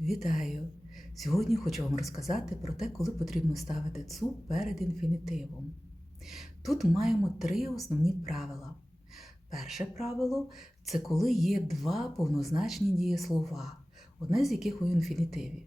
Вітаю! Сьогодні хочу вам розказати про те, коли потрібно ставити цу перед інфінітивом. Тут маємо три основні правила. Перше правило це коли є два повнозначні дієслова, одне з яких у інфінітиві.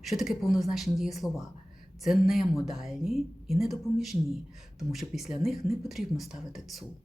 Що таке повнозначні дієслова? Це не модальні і не допоміжні, тому що після них не потрібно ставити цу.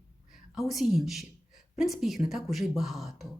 А усі інші. В принципі, їх не так уже й багато.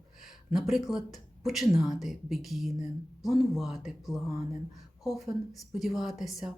Наприклад, починати beginnen, планувати планен, hoffen – сподіватися.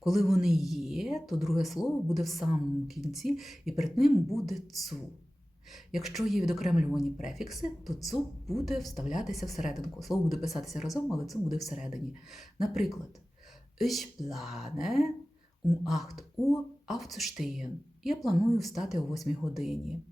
Коли вони є, то друге слово буде в самому кінці, і перед ним буде цу. Якщо є відокремлювані префікси, то цу буде вставлятися всерединку. Слово буде писатися разом, але цу буде всередині. Наприклад, Ich plane um 8 Uhr aufzustehen. Я планую встати о 8 годині.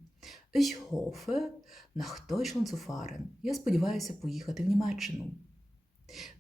Ich hoffe, nach Deutschland zu fahren. Я сподіваюся поїхати в Німеччину.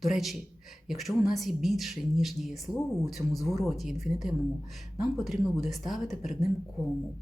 До речі, якщо у нас є більше, ніж дієслово у цьому звороті інфінітивному, нам потрібно буде ставити перед ним кому.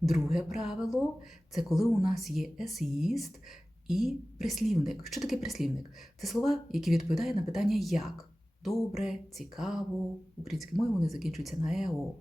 Друге правило це коли у нас є есіїст і прислівник. Що таке прислівник? Це слова, які відповідають на питання як. Добре, цікаво, українською мовою вони закінчуються на ео.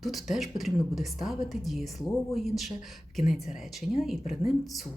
Тут теж потрібно буде ставити дієслово інше в кінець речення і перед ним цу.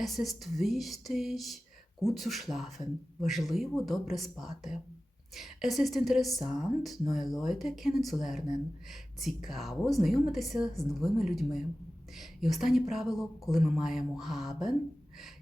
Es ist wichtig, gut zu schlafen. Важливо добре спати. Es ist interessant, neue Leute kennenzulernen. Цікаво знайомитися з новими людьми. І останнє правило, коли ми маємо haben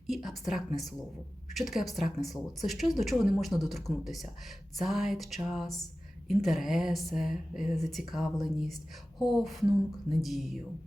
і абстрактне слово. Що таке абстрактне слово? Це щось, до чого не можна доторкнутися. Zeit, час, інтереси, е, зацікавленість, Hoffnung – надію.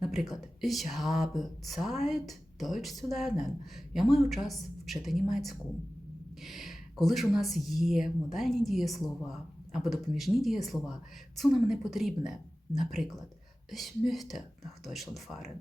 Наприклад, ich habe Zeit, Deutsch zu lernen. Я маю час вчити німецьку. Коли ж у нас є модальні дієслова або допоміжні дієслова, цу нам не потрібне. Наприклад, ich möchte nach Deutschland fahren.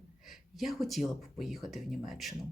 Я хотіла б поїхати в Німеччину.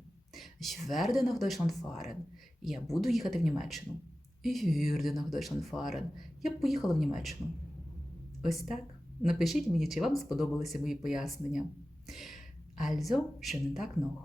Ich werde nach Deutschland fahren. Я буду їхати в Німеччину. Würde nach Deutschland. Я б поїхала в Німеччину. Ось так. Напишіть мені, чи вам сподобалися мої пояснення. Also, schönen Tag noch.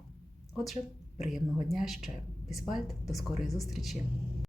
Отже, приємного дня ще. Bis до скорої зустрічі.